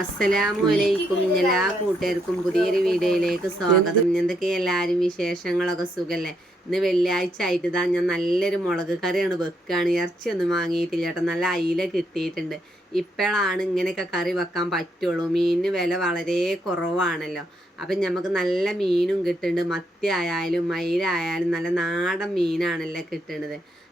അസ്സലാമു അലൈക്കും. എല്ലാ കൂട്ടുകാർക്കും പുതിയൊരു വീഡിയോയിലേക്ക് സ്വാഗതം. എന്തൊക്കെ എല്ലാവരും വിശേഷങ്ങളൊക്കെ സുഖല്ലേ? ഇന്ന് വെള്ളിയാഴ്ച ആയിട്ട് താ ഞാൻ നല്ലൊരു മുളക് കറിയാണ് വെക്കുകയാണ് ഇറച്ചിയൊന്നും വാങ്ങിയിട്ടില്ല കേട്ടോ. നല്ല അയില കിട്ടിയിട്ടുണ്ട്. ഇപ്പോഴാണ് ഇങ്ങനെയൊക്കെ കറി വെക്കാൻ പറ്റുള്ളൂ. മീനിന് വില വളരെ കുറവാണല്ലോ. അപ്പം നമുക്ക് നല്ല മീനും കിട്ടുന്നുണ്ട്. മത്തി ആയാലും മയിലായാലും നല്ല നാടൻ മീനാണല്ലോ കിട്ടുന്നത്.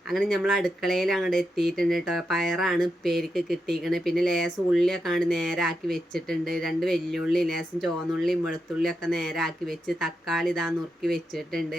അങ്ങനെ നമ്മൾ അടുക്കളയിൽ അങ്ങോട്ട് എത്തിയിട്ടുണ്ട് കേട്ടോ പയറാണ് ഉപ്പേരിക്ക് കിട്ടിയിരിക്കുന്നത് പിന്നെ ലേസം ഉള്ളിയൊക്കെ ആണ് നേരാക്കി വെച്ചിട്ടുണ്ട്. രണ്ട് വെല്ലുള്ളി ലേസം ചുവന്നുള്ളിയും വെളുത്തുള്ളിയൊക്കെ നേരാക്കി വെച്ച് തക്കാളി ഇതാ നുറുക്കി വെച്ചിട്ടുണ്ട്.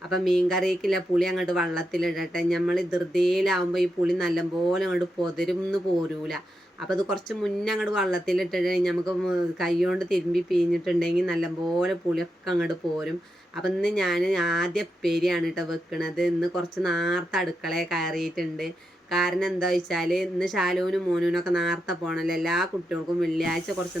അപ്പം മീൻ കറിക്കുള്ള പുളി അങ്ങോട്ട് വെള്ളത്തിലിടട്ടെ. നമ്മൾ ധൃതിയിലാവുമ്പോൾ ഈ പുളി നല്ലപോലെ അങ്ങോട്ട് പൊതിരുന്ന് പോരൂല. അപ്പോൾ അത് കുറച്ച് മുന്നേ അങ്ങോട്ട് വള്ളത്തിലിട്ടിട്ടുണ്ടെങ്കിൽ നമുക്ക് കൈ കൊണ്ട് തിരുമ്പി പിഴിഞ്ഞിട്ടുണ്ടെങ്കിൽ നല്ലപോലെ പുളിയൊക്കെ അങ്ങോട്ട് പോരും. അപ്പം ഇന്ന് ഞാൻ ആദ്യ പേരിയാണ് കേട്ടോ വെക്കണത്. ഇന്ന് കുറച്ച് നേർത്ത അടുക്കളയെ കയറിയിട്ടുണ്ട്. കാരണം എന്താ വെച്ചാൽ ഇന്ന് ശാലുവിനും മോനുവിനൊക്കെ നേർത്ത പോകണമല്ലോ എല്ലാ കുട്ടികൾക്കും വെള്ളിയാഴ്ച കുറച്ച്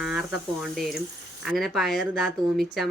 നേർത്ത പോകേണ്ടി വരും. അങ്ങനെ പയർ ഇതാ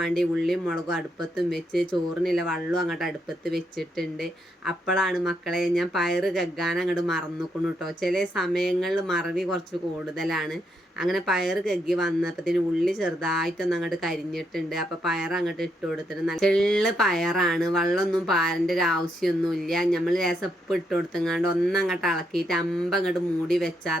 വേണ്ടി ഉള്ളിയും മുളകും അടുപ്പത്തും വെച്ച് ചോറിനുള്ള വെള്ളവും അങ്ങോട്ട് അടുപ്പത്ത് വെച്ചിട്ടുണ്ട്. അപ്പോഴാണ് മക്കളെ ഞാൻ പയർ കഗ്ഗാൻ അങ്ങോട്ട് മറന്നുക്കണു കേട്ടോ ചില സമയങ്ങളിൽ മറവി കുറച്ച് കൂടുതലാണ്. അങ്ങനെ പയർ കഗ്ഗി വന്നപ്പത്തിന് ഉള്ളി ചെറുതായിട്ടൊന്ന് അങ്ങോട്ട് കരിഞ്ഞിട്ടുണ്ട്. അപ്പോൾ പയർ അങ്ങോട്ട് ഇട്ട് കൊടുത്തിട്ട് നല്ല ചെള്ള് പയറാണ്. വെള്ളമൊന്നും പാരന്റെ ഒരു ആവശ്യമൊന്നുമില്ല നമ്മൾ രസപ്പ് ഇട്ട് കൊടുത്തങ്ങാണ്ട് ഒന്നങ്ങോട്ട് ഇളക്കിയിട്ട് അമ്പ അങ്ങോട്ട് മൂടി വെച്ചാൽ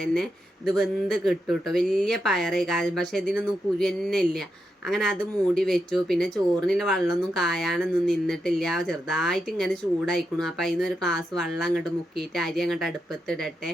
തന്നെ ഇത് വെന്ത് കിട്ടും കേട്ടോ വലിയ പയറേ കാര്യം പക്ഷെ ഇതിനൊന്നും കുരു തന്നെ ഇല്ല. അങ്ങനെ അത് മൂടി വെച്ചു. പിന്നെ ചോറിനുള്ള വെള്ളമൊന്നും കായാനൊന്നും നിന്നിട്ടില്ല. ചെറുതായിട്ട് ഇങ്ങനെ ചൂടായിക്കണു. അപ്പം അതിനൊരു ഗ്ലാസ് വെള്ളം അങ്ങോട്ട് മുക്കിയിട്ട് അരി അങ്ങോട്ട് അടുപ്പത്തിടട്ടെ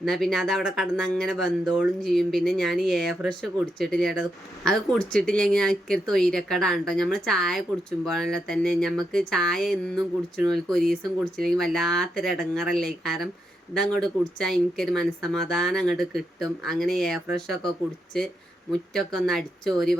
എന്നാൽ പിന്നെ അത് അവിടെ കടന്ന് അങ്ങനെ ബന്ധോളും ചെയ്യും. പിന്നെ ഞാൻ ഈ എയർ ഫ്രഷ് കുടിച്ചിട്ടില്ല കേട്ടോ. അത് കുടിച്ചിട്ടില്ലെങ്കിൽ എനിക്ക് തൊയിരക്കടാണ് കേട്ടോ. നമ്മൾ ചായ കുടിച്ചുമ്പോഴല്ല തന്നെ. നമുക്ക് ചായ എന്നും കുടിച്ചു ഒരു ദിവസം കുടിച്ചില്ലെങ്കിൽ വല്ലാത്തൊരു ഇടങ്ങറല്ലേ കാരണം ഇതങ്ങോട്ട് കുടിച്ചാൽ എനിക്കൊരു മനസ്സമാധാനം അങ്ങോട്ട് കിട്ടും. അങ്ങനെ എയർ ഫ്രഷൊക്കെ കുടിച്ച് മുറ്റൊക്കെ ഒന്ന് അടിച്ചോരി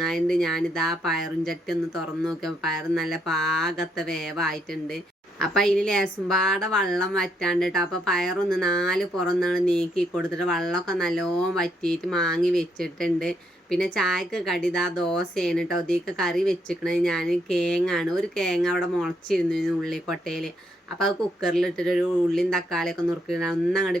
ഞാനിതാ പയറും ചട്ടി ഒന്ന് തുറന്നു നോക്കിയപ്പോൾ പയർ നല്ല പാകത്തെ വേവായിട്ടുണ്ട്. അപ്പം അതിൽ ലേസുംപാടെ വെള്ളം വറ്റാണ്ട് കേട്ടോ അപ്പം പയറൊന്ന് നാല് പുറന്നാണ് നീക്കി കൊടുത്തിട്ട് വെള്ളമൊക്കെ നല്ലോണം വറ്റിയിട്ട് മാങ്ങി വെച്ചിട്ടുണ്ട്. പിന്നെ ചായക്ക് കടിതാ ദോശയാണ് കേട്ടോ അതിലേക്ക് കറി വെച്ചിരിക്കണത് ഞാൻ കേങ്ങാണ് ഒരു കേങ്ങ അവിടെ മുളച്ചിരുന്നു ഉള്ളിക്കൊട്ടയിൽ അപ്പോൾ അത് കുക്കറിലിട്ടിട്ട് ഒരു ഉള്ളിയും തക്കാളിയൊക്കെ നുറുക്കിയിട്ട് ഒന്നങ്ങോട്ട്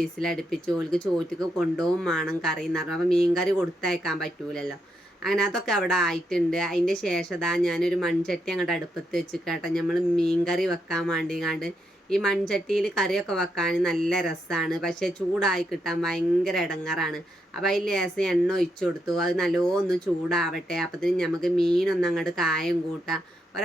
വിസിലടുപ്പിച്ച് ഓൽക്ക് ചോറ്റക്ക് കൊണ്ടുപോകും വേണം കറി എന്ന് പറഞ്ഞു. അപ്പോൾ മീൻ കറി കൊടുത്തയക്കാൻ പറ്റൂലല്ലോ. അങ്ങനെ അതൊക്കെ അവിടെ ആയിട്ടുണ്ട്. അതിന്റെ ശേഷം ദാ ഞാനൊരു മൺചട്ടി അങ്ങോട്ട് അടുപ്പത്ത് വെച്ച് കേട്ടോ നമ്മൾ മീൻ കറി വെക്കാൻ വേണ്ടിങ്ങാണ്ട് ഈ മൺചട്ടിയിൽ കറിയൊക്കെ വെക്കാൻ നല്ല രസമാണ് പക്ഷേ ചൂടായി കിട്ടാൻ ഭയങ്കര ഇടങ്ങാറാണ് അപ്പോൾ അതിൽ ലേസം എണ്ണ ഒഴിച്ചു കൊടുത്തു. അത് നല്ലോണം ചൂടാവട്ടെ. അപ്പത്തിന് നമുക്ക് മീനൊന്നും അങ്ങോട്ട് കായം കൂട്ടാം. ഒരു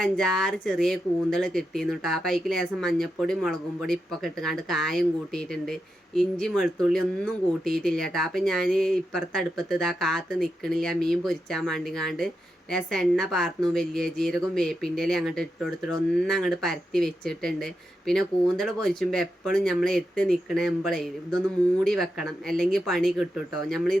അഞ്ചാറ് ചെറിയ കൂന്തൽ കിട്ടിയിരുന്നു കേട്ടോ ആ പൈക്ക് ലേസം മഞ്ഞപ്പൊടി മുളകും പൊടി ഇപ്പോൾ കിട്ടുകാണ്ട് കായം കൂട്ടിയിട്ടുണ്ട്. ഇഞ്ചി വെളുത്തുള്ളി ഒന്നും കൂട്ടിയിട്ടില്ല കേട്ടോ അപ്പം ഞാൻ ഇപ്പുറത്തെ അടുപ്പത്ത് ഇതാ കാത്ത് നിൽക്കണില്ല മീൻ പൊരിച്ചാൻ വേണ്ടിങ്ങാണ്ട് ലേസം എണ്ണ പാർന്നു വലിയ ജീരകം വേപ്പിന്റെ ഇല അങ്ങോട്ട് ഇട്ട് കൊടുത്തിട്ട് ഒന്ന് അങ്ങോട്ട് പരത്തി വെച്ചിട്ടുണ്ട്. പിന്നെ കൂന്തൽ പൊരിച്ചുമ്പോൾ എപ്പോഴും നമ്മൾ എട്ട് നിൽക്കണമ്പളേ ഇതൊന്ന് മൂടി വെക്കണം. അല്ലെങ്കിൽ പണി കിട്ടും കേട്ടോ നമ്മൾ ഈ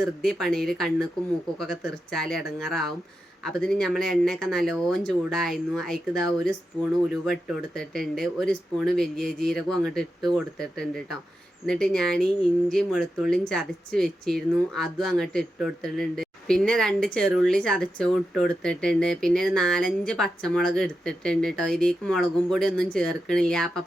ധൃതി പണിയിൽ കണ്ണുക്കും മൂക്കൊക്കെ തെറിച്ചാൽ ഇടങ്ങറാവും അപ്പോൾ ഇതിന് നമ്മൾ എണ്ണയൊക്കെ നല്ലോണം ചൂടായിരുന്നു. അതിക്ക് ഇതാ ഒരു സ്പൂൺ ഉലുവ ഇട്ട് കൊടുത്തിട്ടുണ്ട്. ഒരു സ്പൂണ് വലിയ ജീരകവും അങ്ങോട്ട് ഇട്ട് കൊടുത്തിട്ടുണ്ട് കേട്ടോ എന്നിട്ട് ഞാൻ ഈ ഇഞ്ചിയും വെളുത്തുള്ളിയും ചതച്ച് വെച്ചിരുന്നു. അതും അങ്ങോട്ട് ഇട്ട് കൊടുത്തിട്ടുണ്ട്. പിന്നെ രണ്ട് ചെറുള്ളി ചതച്ച് ഇട്ട് കൊടുത്തിട്ടുണ്ട്. പിന്നെ ഒരു നാലഞ്ച് പച്ചമുളക് എടുത്തിട്ടുണ്ട് കേട്ടോ ഇതിലേക്ക് മുളകും പൊടി ഒന്നും ചേർക്കണില്ല. അപ്പം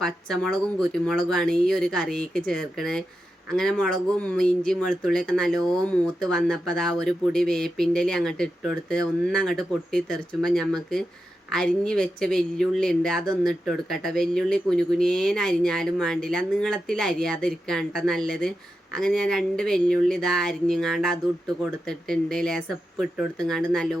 പച്ചമുളകും കുരുമുളകുമാണ് ഈ ഒരു കറിയിലേക്ക് ചേർക്കണേ. അങ്ങനെ മുളകും ഇഞ്ചിയും വെളുത്തുള്ളിയൊക്കെ നല്ലോ മൂത്ത് വന്നപ്പോൾ അതാ ഒരു പൊടി വേപ്പിന്റെ അങ്ങോട്ട് ഇട്ട് കൊടുത്ത് ഒന്നങ്ങോട്ട് പൊട്ടി തെറിച്ചുമ്പോൾ നമുക്ക് അരിഞ്ഞ് വെച്ച വെല്ലുള്ളി ഉണ്ട്. അതൊന്ന് ഇട്ട് കൊടുക്കട്ടെ. വെല്ലുള്ളി കുനുകുനേന അരിഞ്ഞാലും വേണ്ടില്ല. നീളത്തിൽ അരിയാതിരിക്കാൻ നല്ലത്. അങ്ങനെ ഞാൻ രണ്ട് വെല്ലുള്ളി ഇതാ അരിഞ്ഞങ്ങാണ്ട് അതും ഇട്ട് കൊടുത്തിട്ടുണ്ട്. ലേസപ്പ് ഇട്ട് കൊടുത്തങ്ങാണ്ട് നല്ലോ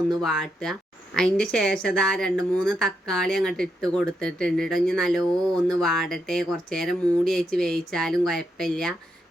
ഒന്ന് വാട്ടുക. അതിന്റെ ശേഷം ഇതാ രണ്ട് മൂന്ന് തക്കാളി അങ്ങോട്ട് ഇട്ട് കൊടുത്തിട്ടുണ്ട് കേട്ടോ ഇനി നല്ലോ ഒന്ന് വാടട്ടെ. കുറച്ച് നേരം മൂടി വെച്ച് വേവിച്ചാലും കുഴപ്പമില്ല.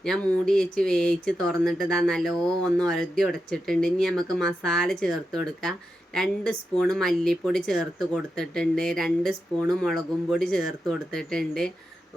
ഞാൻ മൂടി വെച്ച് വേവിച്ച് തുറന്നിട്ട് ഇതാ നല്ലോ ഒന്ന് ഉരതി ഉടച്ചിട്ടുണ്ട്. ഇനി നമുക്ക് മസാല ചേർത്ത് കൊടുക്കാം. രണ്ട് സ്പൂണ് മല്ലിപ്പൊടി ചേർത്ത് കൊടുത്തിട്ടുണ്ട് രണ്ട് സ്പൂണ് മുളകും പൊടി ചേർത്ത് കൊടുത്തിട്ടുണ്ട്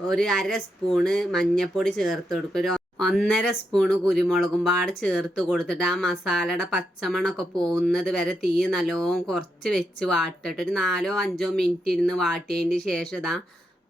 ഒരു അര സ്പൂണ് മഞ്ഞൾപ്പൊടി ചേർത്ത് കൊടുക്കും ഒരു ഒന്നര സ്പൂണ് കുരുമുളകും പാട് ചേർത്ത് കൊടുത്തിട്ട് ആ മസാലയുടെ പച്ചമണമൊക്കെ പോകുന്നത് വരെ തീ നല്ലോണം കുറച്ച് വെച്ച് വാട്ടിട്ട് ഒരു നാലോ അഞ്ചോ മിനിറ്റ് ഇരുന്ന് വാട്ടിയതിന് ശേഷം ഇതാ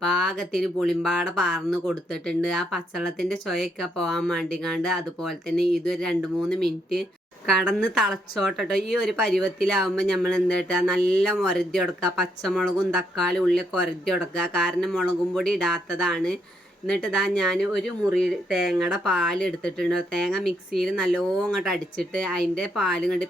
പാകത്തിന് പുളിമ്പാട പാർന്ന് കൊടുത്തിട്ടുണ്ട്. ആ പച്ചളത്തിന്റെ ചുവയൊക്കെ പോകാൻ വേണ്ടിക്കാണ്ട് അതുപോലെ തന്നെ ഇതൊരു രണ്ട് മൂന്ന് മിനിറ്റ് കടന്ന് തിളച്ചോട്ടോ ഈ ഒരു പരുവത്തിലാവുമ്പോൾ നമ്മൾ എന്താ നല്ല മുരതി കൊടുക്കുക. പച്ചമുളകും തക്കാളി ഉള്ളിലൊക്കെ ഉരതി കൊടുക്കുക. കാരണം മുളകും പൊടി ഇടാത്തതാണ്. എന്നിട്ട് ഇതാ ഞാൻ ഒരു മുറി തേങ്ങയുടെ പാൽ എടുത്തിട്ടുണ്ട്. തേങ്ങ മിക്സിയിൽ നല്ലോണം അങ്ങോട്ട് അടിച്ചിട്ട് അതിന്റെ പാൽ ഇങ്ങോട്ട്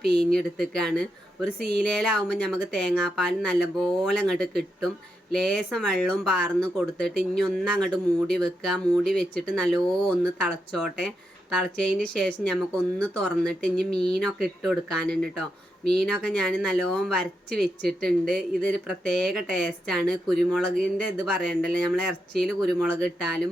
പിഴിഞ്ഞെടുത്തേക്കാണ് ഒരു സീലയിലാവുമ്പോൾ നമുക്ക് തേങ്ങാപ്പാൽ നല്ലപോലെ അങ്ങോട്ട് കിട്ടും. ലേസം വെള്ളവും പാർന്ന് കൊടുത്തിട്ട് ഇനി ഒന്ന് അങ്ങോട്ട് മൂടി വെക്കുക. മൂടി വെച്ചിട്ട് നല്ലോ ഒന്ന് തിളച്ചോട്ടെ. തിളച്ചതിന് ശേഷം നമുക്കൊന്ന് തുറന്നിട്ട് ഇനി മീനൊക്കെ ഇട്ട് കൊടുക്കാനുണ്ട് കേട്ടോ മീനൊക്കെ ഞാൻ നല്ലോണം വരച്ച് വെച്ചിട്ടുണ്ട്. ഇതൊരു പ്രത്യേക ടേസ്റ്റാണ് കുരുമുളകിന്റെ ഇത് പറയണ്ടല്ലോ. നമ്മൾ ഇറച്ചിയിൽ കുരുമുളക് ഇട്ടാലും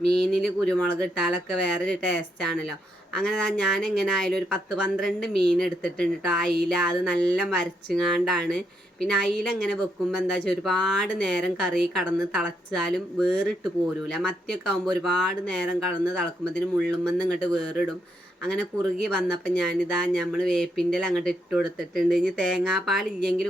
മീനിൽ കുരുമുളക് ഇട്ടാലൊക്കെ വേറൊരു ടേസ്റ്റാണല്ലോ അങ്ങനെ ഞാൻ എങ്ങനെ ആയാലും ഒരു പത്ത് പന്ത്രണ്ട് മീൻ എടുത്തിട്ടുണ്ട് കേട്ടോ അയില അത് നല്ല മരച്ചുങ്ങാണ്ടാണ്. പിന്നെ അയില അങ്ങനെ വെക്കുമ്പോൾ എന്താ വെച്ചാൽ ഒരുപാട് നേരം കറി കടന്ന് തിളച്ചാലും വേറിട്ട് പോരൂല. മത്തിയൊക്കെ ആകുമ്പോൾ ഒരുപാട് നേരം കടന്ന് തിളക്കുമ്പോഴത്തേന് മുള്ളുമെന്ന് ഇങ്ങോട്ട് വേറിടും. അങ്ങനെ കുറുകി വന്നപ്പോൾ ഞാനിതാ നമ്മൾ വേപ്പിന്റെ അങ്ങോട്ട് ഇട്ട് കൊടുത്തിട്ടുണ്ട്. ഇനി തേങ്ങാപ്പാൽ ഇല്ലെങ്കിൽ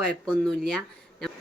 കുഴപ്പമൊന്നുമില്ല.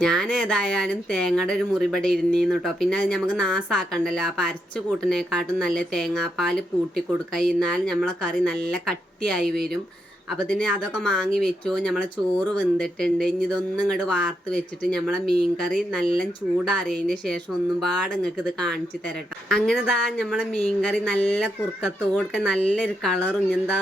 ഞാൻ ഏതായാലും തേങ്ങയുടെ ഒരു മുറിപടി ഇരുന്നീന്ന് കേട്ടോ പിന്നെ അത് നമുക്ക് നാസാക്കണ്ടല്ലോ. അപ്പം അരച്ച് കൂട്ടുന്നേക്കാട്ടും നല്ല തേങ്ങാപ്പാൽ കൂട്ടി കൊടുക്കുക എന്നാലും നമ്മളെ കറി നല്ല കട്ടിയായി വരും. അപ്പം തന്നെ അതൊക്കെ മാങ്ങി വെച്ചു നമ്മളെ ചോറ് വെന്തിട്ടുണ്ട്. ഇനി ഇതൊന്നും ഇങ്ങോട്ട് വാർത്ത് വെച്ചിട്ട് നമ്മളെ മീൻകറി നല്ല ചൂടാറിയതിന്റെ ശേഷം ഒന്നും പാട് നിങ്ങൾക്ക് ഇത് കാണിച്ചു തരട്ടോ. അങ്ങനെ താ നമ്മളെ മീൻകറി നല്ല കുറുക്കത്തോടൊക്കെ നല്ലൊരു കളറും എന്താ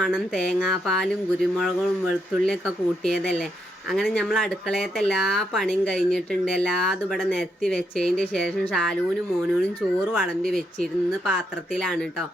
മണം തേങ്ങാപ്പാലും കുരുമുളകും വെളുത്തുള്ളിയൊക്കെ കൂട്ടിയതല്ലേ. അങ്ങനെ നമ്മൾ അടുക്കളയത്തെ എല്ലാ പണിയും കഴിഞ്ഞിട്ടുണ്ട്. എല്ലാതും ഇവിടെ നിരത്തി വെച്ചതിന്റെ ശേഷം ഷാലൂനും മോനൂനും ചോറ് വളമ്പി വെച്ചിരുന്ന് പാത്രത്തിലാണ് കേട്ടോ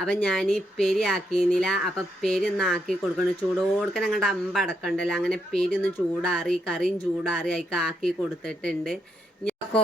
അപ്പം ഞാൻ ഈ ഇപ്പേരി ആക്കിയിരുന്നില്ല. അപ്പം ഇപ്പേരി ഒന്ന് ആക്കി കൊടുക്കണം. ചൂടോടുക്കാൻ അങ്ങോട്ട് അമ്പ അടക്കണ്ടല്ലോ. അങ്ങനെ ഇപ്പേരി ഒന്ന് ചൂടാറി കറിയും ചൂടാറി അതിക്ക് ആക്കി കൊടുത്തിട്ടുണ്ട്.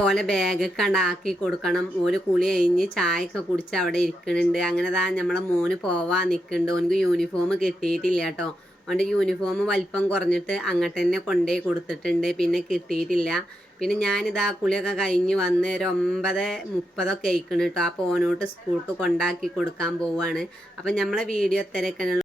ഓലെ ബാഗൊക്കെ ഉണ്ടാക്കി കൊടുക്കണം. ഓര് കുളി കഴിഞ്ഞ് ചായയൊക്കെ കുടിച്ച് അവിടെ ഇരിക്കുന്നുണ്ട് അങ്ങനെ താ നമ്മളെ മോന് പോവാൻ നിൽക്കുന്നുണ്ട് ഓനക്ക് യൂണിഫോം കിട്ടിയിട്ടില്ല കേട്ടോ അവന്റെ യൂണിഫോം വലിപ്പം കുറഞ്ഞിട്ട് അങ്ങോട്ട് തന്നെ കൊണ്ടുപോയി കൊടുത്തിട്ടുണ്ട്. പിന്നെ കിട്ടിയിട്ടില്ല. പിന്നെ ഞാനിതാ കുളിയൊക്കെ കഴിഞ്ഞ് വന്ന് ഒരു ഒമ്പത് മുപ്പതൊക്കെ ആയിക്കണ് കേട്ടോ. ആ പോനോട്ട് സ്കൂൾക്ക് കൊണ്ടാക്കി കൊടുക്കാൻ പോവാണ്. അപ്പം നമ്മളെ വീഡിയോ തിരക്കാനുള്ള